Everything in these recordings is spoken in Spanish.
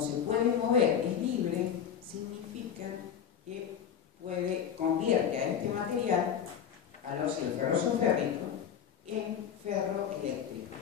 se puede mover, es libre, significa que puede, convierte a este material, a los ferroso férrico, en ferro eléctrico,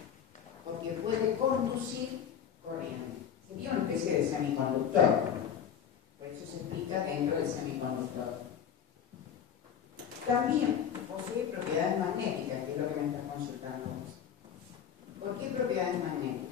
porque puede conducir corriente. Sería una especie de semiconductor, por eso se explica dentro del semiconductor. También posee propiedades magnéticas, que es lo que me estás consultando ¿Por qué propiedades magnéticas?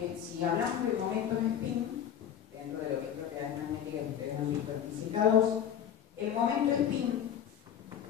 Si hablamos de momentos spin, dentro de lo que es propiedades magnéticas que ustedes han visto anticipados, el momento spin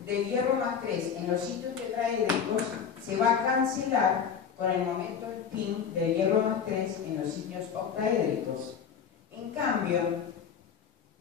del hierro más 3 en los sitios tetraédricos se va a cancelar con el momento spin del hierro más 3 en los sitios octaédricos. En cambio,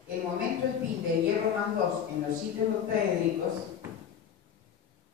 el momento spin del hierro más 2 en los sitios octaédricos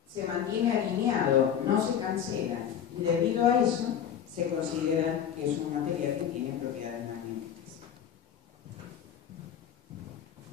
se mantiene alineado, no se cancela. Y debido a eso, se considera que es un material que tiene propiedades magnéticas.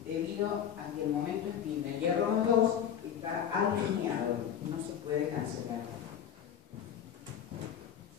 Debido a que el momento spin del hierro más 2 está alineado, no se puede cancelar.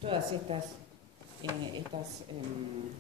Todas estas, eh, estas em,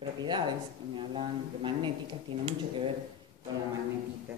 propiedades que me hablan de magnéticas tienen mucho que ver con la magnética.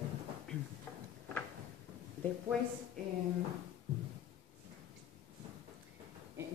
Después, em,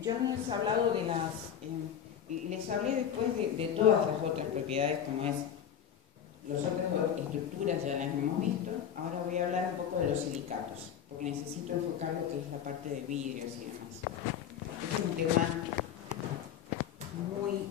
yo les he hablado de las, em, les hablé después de, todas las otras propiedades como es las otras estructuras ya las hemos visto, ahora voy a hablar un poco de los silicatos, porque necesito enfocar lo que es la parte de vidrios y demás. Este es un tema muy,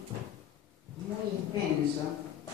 muy intenso,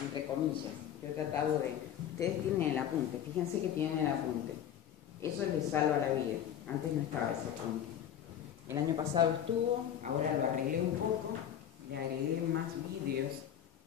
entre comillas. Yo he tratado de... Ustedes tienen el apunte, fíjense que tienen el apunte. Eso les salva la vida. Antes no estaba ese apunte. El año pasado estuvo, ahora lo arreglé un poco, le agregué más vidrios,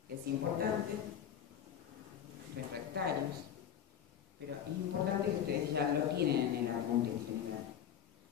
es importante refractarios, pero es importante que ustedes ya lo tienen en el apunte en general.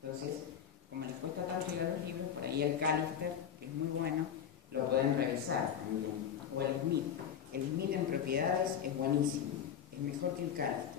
Entonces, como les cuesta tanto llegar a los libros, por ahí el Calister, que es muy bueno, lo pueden revisar también. O el Smith. El Smith en propiedades es buenísimo, es mejor que el Calister.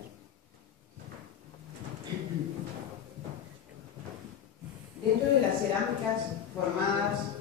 Dentro de las cerámicas formadas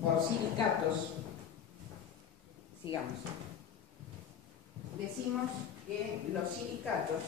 por silicatos, sigamos decimos que los silicatos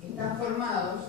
están formados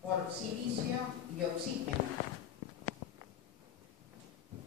por silicio y oxígeno.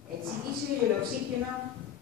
El silicio y el oxígeno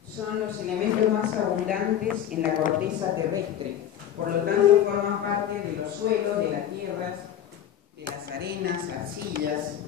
son los elementos más abundantes en la corteza terrestre, por lo tanto forman parte de los suelos, de las tierras, de las arenas, arcillas,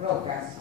rocas,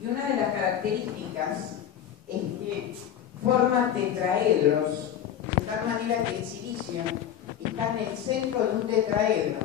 y una de las características es que forma tetraedros, de tal manera que el silicio está en el centro de un tetraedro.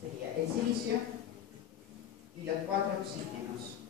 Sería el silicio y los cuatro oxígenos.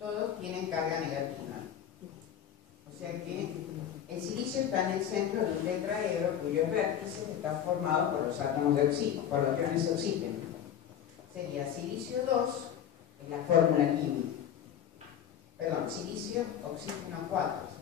Todos tienen carga negativa. O sea que el silicio está en el centro de un tetraedro cuyos vértices están formados por los átomos de oxígeno, por los iones de oxígeno. Sería silicio 2 en la fórmula química. Perdón, silicio, oxígeno 4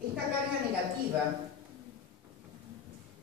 Esta carga negativa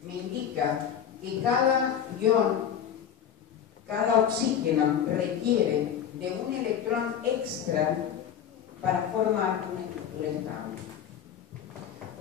me indica que cada ion, cada oxígeno requiere de un electrón extra para formar una estructura estable.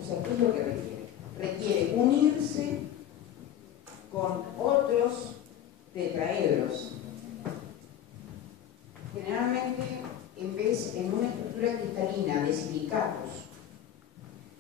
O sea, ¿qué es lo que requiere? Requiere unirse con otros tetraedros. Generalmente, en vez, en una estructura cristalina de silicatos,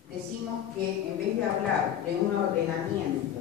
decimos que en vez de hablar de un ordenamiento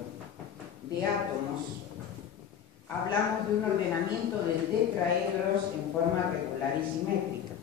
de átomos, hablamos de un ordenamiento de tetraedros en forma regular y simétrica.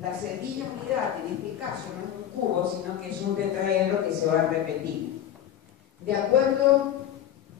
La cerdilla unidad en este caso no es un cubo, sino que es un tetraedro que se va a repetir. De acuerdo,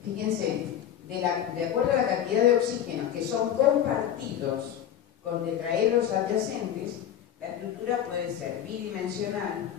fíjense, de, de acuerdo a la cantidad de oxígenos que son compartidos con tetraedros adyacentes, la estructura puede ser bidimensional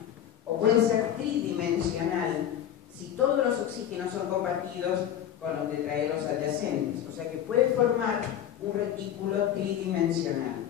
o puede ser tridimensional si todos los oxígenos son compartidos con los tetraedros adyacentes, o sea que puede formar un retículo tridimensional.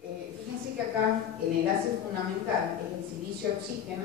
Eh, fíjense que acá el enlace fundamental es el silicio-oxígeno,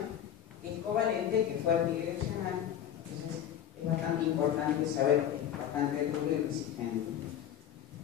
que es covalente, que fue fuerte y direccional, entonces es bastante importante saber que es bastante duro y resistente.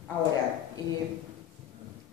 Ahora, eh,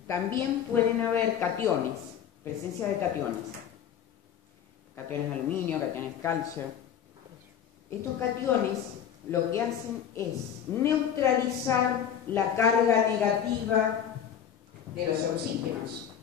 también pueden haber cationes, presencia de cationes, cationes de aluminio, cationes calcio, estos cationes lo que hacen es neutralizar la carga negativa de los oxígenos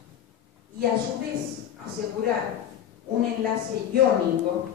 y a su vez asegurar un enlace iónico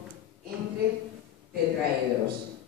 entre tetraedros.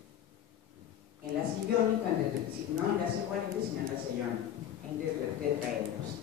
Enlace iónico, entre, no enlace covalente, sino enlace iónico entre tetraedros.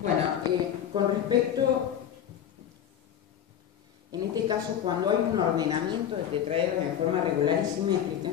Bueno, eh, con respecto, en este caso, cuando hay un ordenamiento de tetraedros en forma regular y simétrica,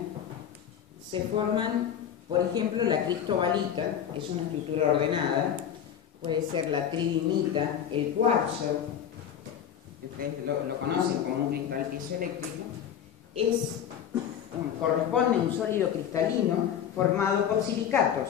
se forman, por ejemplo, la cristobalita, es una estructura ordenada, puede ser la tridimita, el cuarzo, ustedes lo, conocen como un cristal piezoeléctrico, es, corresponde a un sólido cristalino formado por silicatos.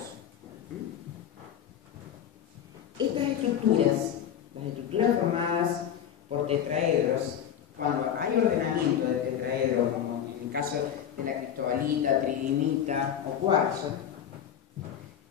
Estas estructuras, las estructuras formadas por tetraedros, cuando hay ordenamiento de tetraedros, como en el caso de la cristobalita, tridimita o cuarzo,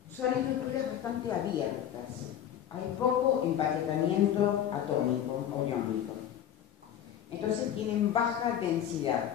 son estructuras bastante abiertas. Hay poco empaquetamiento atómico o iónico. Entonces tienen baja densidad.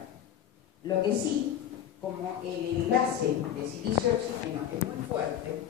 Lo que sí, como el enlace de silicio-oxígeno es muy fuerte,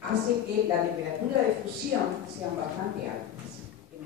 hace que la temperatura de fusión sea bastante altas.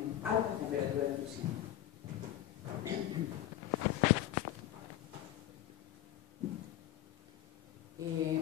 Tienen altas temperaturas de. Eh,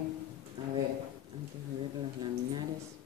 a ver, antes de ver los laminares.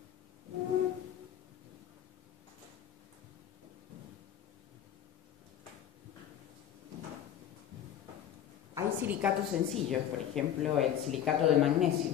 Hay silicatos sencillos, por ejemplo, el silicato de magnesio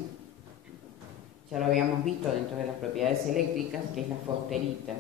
ya lo habíamos visto dentro de las propiedades eléctricas, que es la fosterita,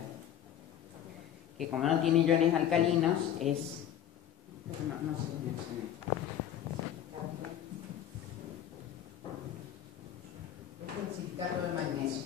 que como no tiene iones alcalinos, es... No, no es el silicato de magnesio.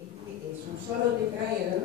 Este es un solo tetraedro,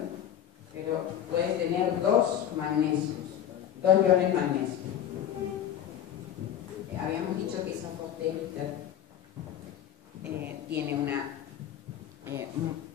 pero puede tener dos magnesios, dos iones magnesios. Eh, habíamos dicho que esa fosterita eh, tiene una eh,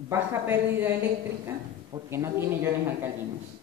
baja pérdida eléctrica porque no tiene iones alcalinos.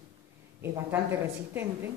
Es bastante resistente.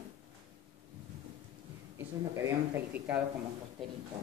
Eso es lo que habíamos calificado como fosterita.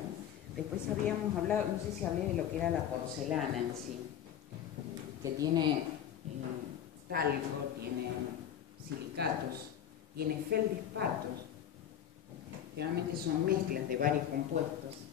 Después habíamos hablado, no sé si hablé de lo que era la porcelana en sí, que tiene eh, talco, tiene silicatos, tiene feldespatos. Generalmente son mezclas de varios compuestos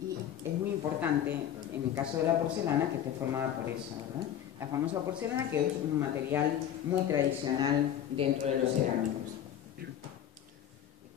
y es muy importante, en el caso de la porcelana, que esté formada por eso, ¿verdad? La famosa porcelana, que es un material muy tradicional dentro de los cerámicos.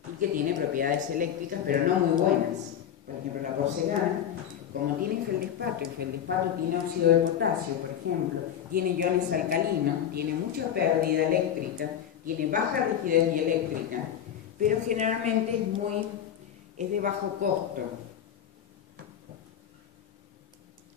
Y que tiene propiedades eléctricas, pero no muy buenas. Por ejemplo, la porcelana, como tiene feldespato, el feldespato tiene óxido de potasio, por ejemplo, tiene iones alcalinos, tiene mucha pérdida eléctrica, tiene baja rigidez dieléctrica, pero generalmente es muy es de bajo costo,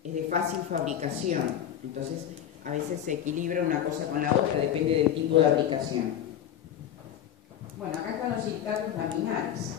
es de fácil fabricación, entonces a veces se equilibra una cosa con la otra, depende del tipo de aplicación. Bueno, acá están los silicatos laminares.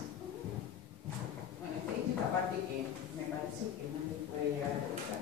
Bueno, esta es la parte que me parece que no les puede llegar a gustar.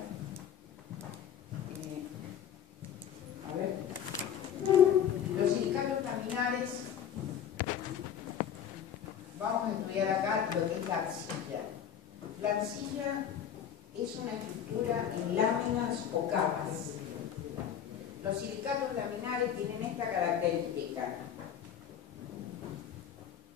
Eh, a ver, los silicatos laminares, vamos a estudiar acá lo que es la arcilla. La arcilla es una estructura en láminas o capas. Los silicatos laminares tienen esta característica.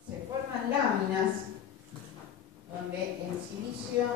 Se forman láminas donde el silicio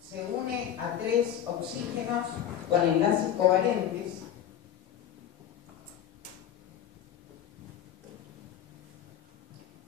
se une a tres oxígenos con enlaces covalentes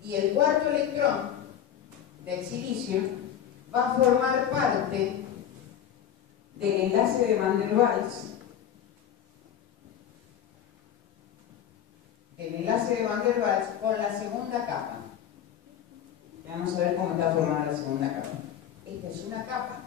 y el cuarto electrón del silicio va a formar parte del enlace de Van der Waals, el enlace de Van der Waals con la segunda capa. Vamos a ver cómo está formada la segunda capa. Esta es una capa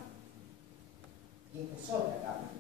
y esta es otra capa.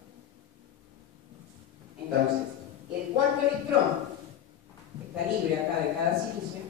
Entonces, el cuarto electrón, está libre acá de cada silicio,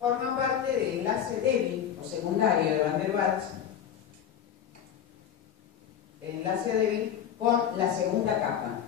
forma parte del enlace débil o secundario de Van der Waals, el enlace débil con la segunda capa,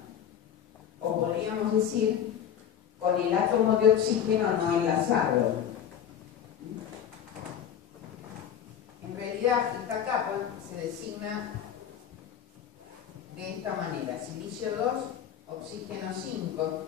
o podríamos decir con el átomo de oxígeno no enlazado. En realidad, esta capa se designa de esta manera, silicio 2, oxígeno 5,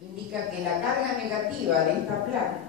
indica que la carga negativa de esta placa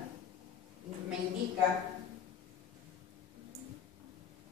me indica,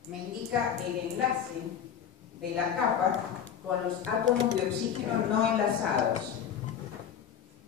me indica el enlace de la capa con los átomos de oxígeno no enlazados.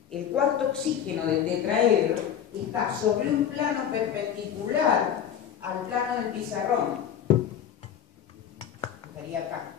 El cuarto oxígeno del tetraedro está sobre un plano perpendicular al plano del pizarrón. Estaría acá.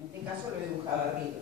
En este caso lo he dibujado arriba.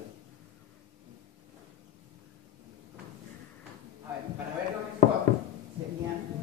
A ver, para verlo mejor, serían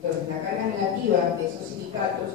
Entonces, la carga negativa de esos silicatos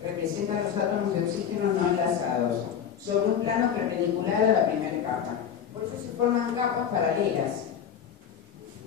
representa los átomos de oxígeno no enlazados sobre un plano perpendicular a la primera capa. Por eso se forman capas paralelas.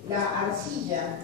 La arcilla,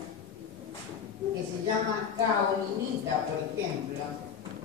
que se llama caolinita, por ejemplo,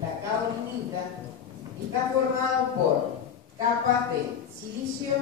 la caolinita está formada por capas de silicio,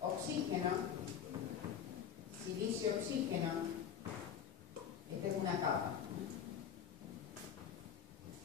oxígeno, silicio, oxígeno, esta es una capa.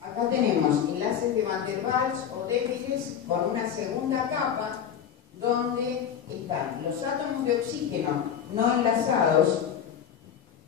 Acá tenemos enlaces de Van der Waals o débiles con una segunda capa donde están los átomos de oxígeno no enlazados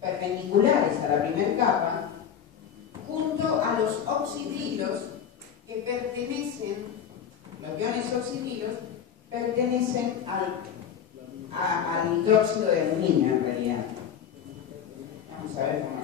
perpendiculares a la primera capa junto a los oxidrilos que pertenecen, los iones oxidrilos pertenecen al, al hidróxido de aluminio en realidad. Vamos a ver cómo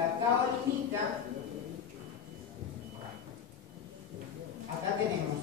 la caolinita, acá tenemos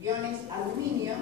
iones aluminio,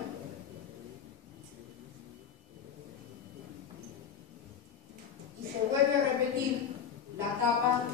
y se vuelve a repetir la capa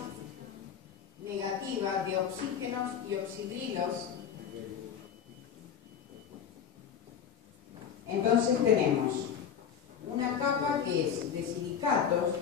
negativa de oxígenos y oxidrilos. Entonces tenemos una capa que es de silicatos,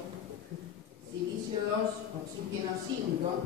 silicio 2, oxígeno 5.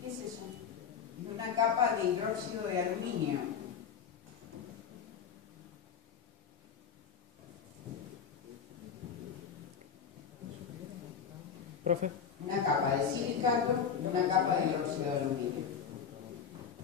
¿Qué es eso? Es una capa de hidróxido de aluminio. Profe. Una capa de silicato y una capa de hidróxido de aluminio.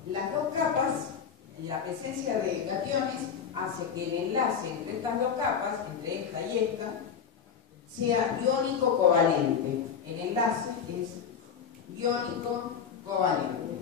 Las dos capas, la presencia de cationes hace que el enlace entre estas dos capas, entre esta y esta, sea iónico covalente. El enlace es iónico covalente.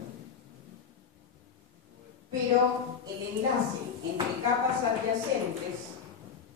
Pero el enlace entre capas adyacentes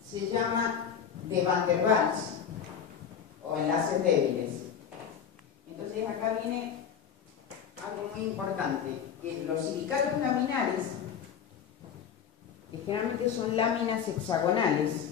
se llama de Van der Waals o enlaces débiles. Entonces acá viene algo muy importante, que los silicatos laminares, que generalmente son láminas hexagonales,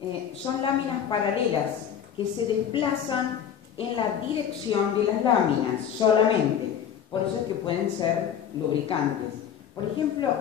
eh, son láminas paralelas que se desplazan en la dirección de las láminas solamente. Por eso es que pueden ser lubricantes. Por ejemplo,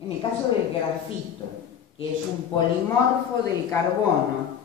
en el caso del grafito, que es un polimorfo del carbono,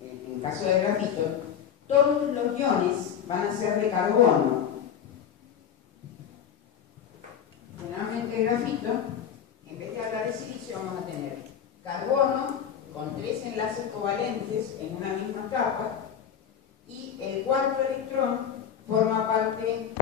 en el caso del grafito, todos los iones van a ser de carbono. Generalmente el grafito, en vez de hablar de silicio, vamos a tener carbono con tres enlaces covalentes en una misma capa y el cuarto electrón forma parte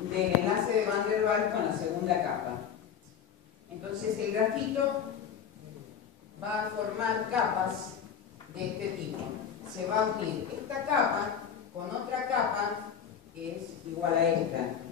del enlace de Van der Waals con la segunda capa. Entonces el grafito va a formar capas de este tipo. Se va a unir esta capa con otra capa que es igual a esta.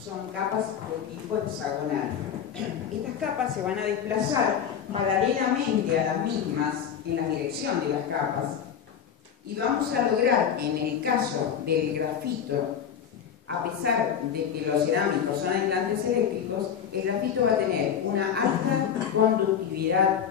Son capas de tipo hexagonal. Estas capas se van a desplazar paralelamente a las mismas en la dirección de las capas Y vamos a lograr en el caso del grafito, a pesar de que los cerámicos son aislantes eléctricos, el grafito va a tener una alta conductividad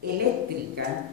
eléctrica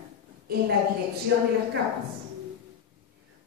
en la dirección de las capas.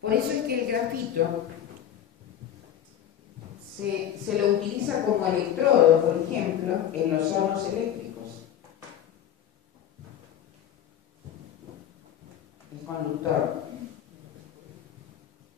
Por eso es que el grafito se, se lo utiliza como electrodo, por ejemplo, en los hornos eléctricos. El conductor.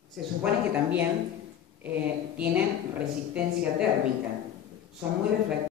Se supone que también eh, tienen resistencia térmica, son muy refractivos.